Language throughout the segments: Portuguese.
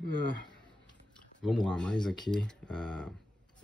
Ah, vamos lá, mas aqui, uh,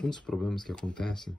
um dos problemas que acontecem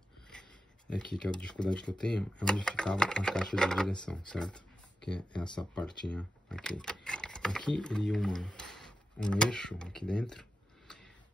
é que, que a dificuldade que eu tenho é onde ficava a caixa de direção, certo? Que é essa partinha aqui. Aqui ele uma, um eixo aqui dentro,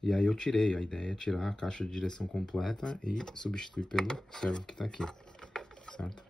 e aí eu tirei, a ideia é tirar a caixa de direção completa e substituir pelo servo que tá aqui, certo?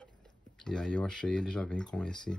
E aí eu achei ele já vem com esse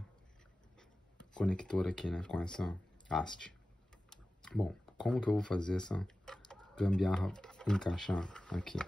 conector aqui, né, com essa haste. Bom, como que eu vou fazer essa gambiarra encaixar aqui?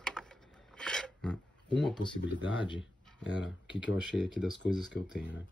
Né? Uma possibilidade era, o que, que eu achei aqui das coisas que eu tenho, né?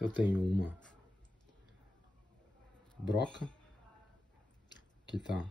Eu tenho uma broca que tá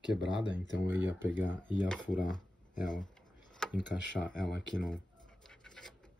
quebrada, então eu ia pegar, ia furar ela, encaixar ela aqui no,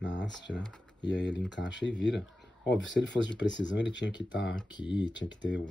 na haste, né? E aí ele encaixa e vira. Óbvio, se ele fosse de precisão, ele tinha que estar tá aqui, tinha que ter um,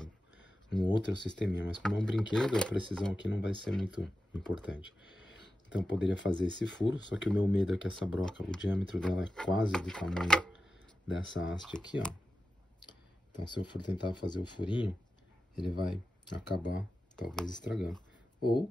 um outro sisteminha, mas como é um brinquedo, a precisão aqui não vai ser muito importante. Então poderia fazer esse furo, só que o meu medo é que essa broca, o diâmetro dela é quase do tamanho dessa haste aqui, ó. Então se eu for tentar fazer o furinho, ele vai acabar talvez estragando. Ou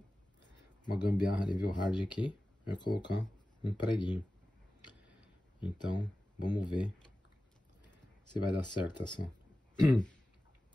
uma gambiarra nível hard aqui, vai colocar um preguinho. Então vamos ver se vai dar certo essa,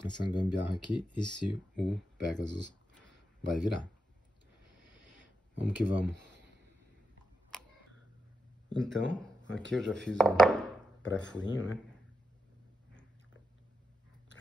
essa gambiarra aqui e se o Pegasus vai virar. Vamos que vamos. Então, aqui eu já fiz um pré-furinho, né?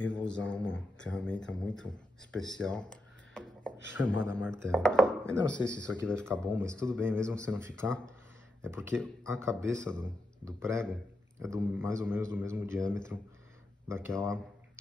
E vou usar uma ferramenta muito especial chamada martelo. Ainda não sei se isso aqui vai ficar bom, mas tudo bem, mesmo se não ficar, é porque a cabeça do, do prego é do, mais ou menos do mesmo diâmetro daquela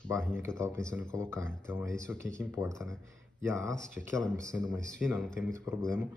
barrinha que eu estava pensando em colocar. Então é isso aqui que importa, né? E a haste, aqui ela sendo mais fina, não tem muito problema,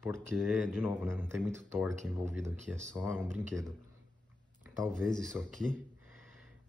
porque, de novo, né, não tem muito torque envolvido aqui, é só é um brinquedo. Talvez isso aqui,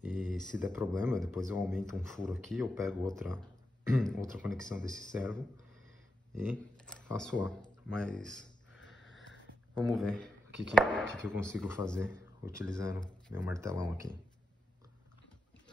e se der problema, depois eu aumento um furo aqui, eu pego outra, outra conexão desse servo e faço lá. Mas vamos ver o que, que, que eu consigo fazer utilizando meu martelão aqui.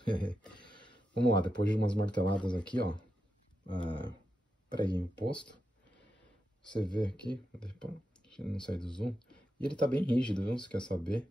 vamos lá, depois de umas marteladas aqui, ó, uh, preguinho posto. Você vê aqui, deixa eu não sair do zoom. E ele tá bem rígido, viu? Você quer saber?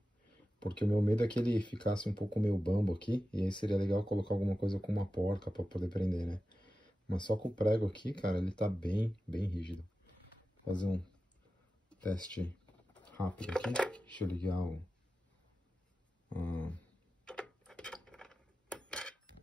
Porque o meu medo é que ele ficasse um pouco meio bambo aqui. E aí seria legal colocar alguma coisa com uma porca pra poder prender, né? Mas só com o prego aqui, cara, ele tá bem, bem rígido. Vou fazer um teste rápido aqui. Deixa eu ligar o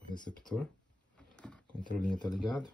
receptor. O controlinho tá ligado.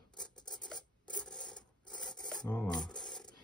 Olha lá.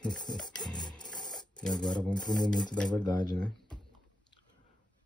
e agora vamos pro momento da verdade, né?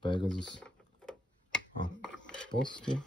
Pegasus ó, posto.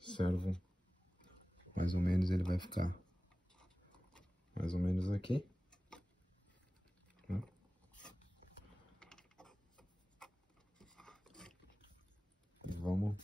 Servo. Mais ou menos ele vai ficar mais ou menos aqui. Né? E vamos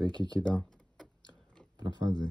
ver o que que dá para fazer.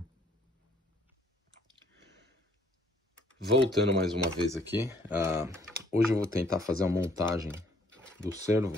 Voltando mais uma vez aqui, uh, hoje eu vou tentar fazer uma montagem do servo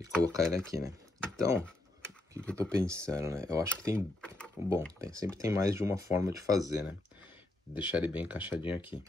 e colocar ele aqui, né? Então, o que, que eu tô pensando, né? Eu acho que tem, bom, tem, sempre tem mais de uma forma de fazer, né? Deixar ele bem encaixadinho aqui.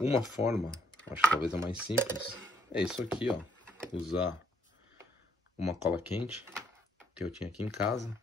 Uma forma, acho que talvez a mais simples, é isso aqui, ó. Usar uma cola quente que eu tinha aqui em casa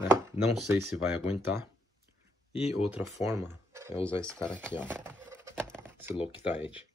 né? Não sei se vai aguentar. E outra forma é usar esse cara aqui, ó. Esse Loctite.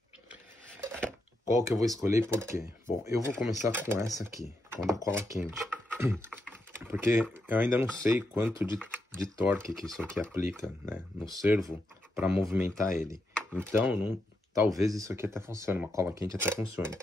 Qual que eu vou escolher e por quê? Bom, eu vou começar com essa aqui, com a cola quente. Porque eu ainda não sei quanto de, de torque que isso aqui aplica né, no servo para movimentar ele. Então, não, talvez isso aqui até funcione, uma cola quente até funcione.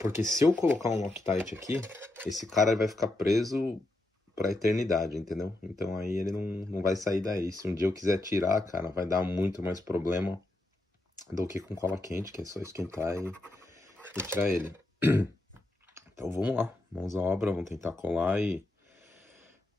Porque se eu colocar um Loctite aqui, esse cara vai ficar preso pra eternidade, entendeu? Então aí ele não, não vai sair daí. Se um dia eu quiser tirar, cara, vai dar muito mais problema do que com cola quente, que é só esquentar e, e tirar ele. Então vamos lá, mãos à obra, vamos tentar colar e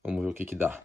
vamos ver o que que dá.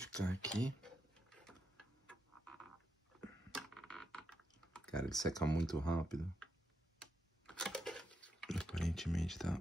Ficar aqui. Cara, ele seca muito rápido. Aparentemente tá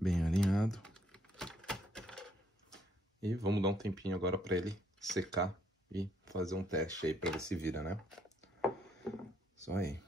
bem alinhado. E vamos dar um tempinho agora para ele secar e fazer um teste aí para ver se vira, né? Só aí.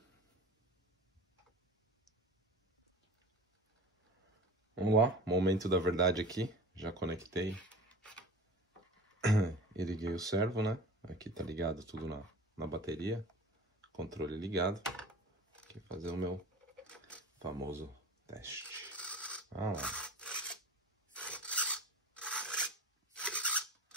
Vamos lá, momento da verdade aqui. Já conectei e liguei o servo, né? Aqui tá ligado tudo na, na bateria. Controle ligado. Aqui fazer o meu famoso teste. Ah lá.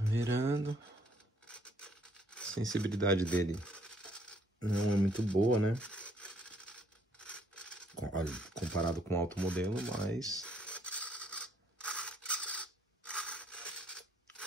Virando. A sensibilidade dele não é muito boa, né? Comparado com o alto modelo, mas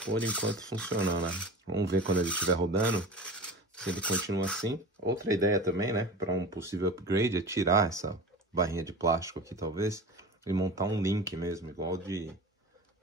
por enquanto funcionou, né? Vamos ver quando ele estiver rodando se ele continua assim. Outra ideia também, né, para um possível upgrade é tirar essa barrinha de plástico aqui, talvez, e montar um link mesmo, igual de,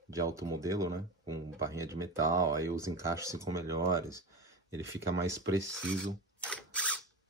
de alto modelo, né, com barrinha de metal, aí os encaixes ficam melhores, ele fica mais preciso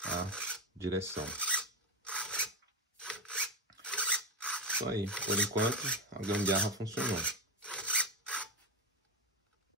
a direção. Isso aí, por enquanto a gambiarra funcionou.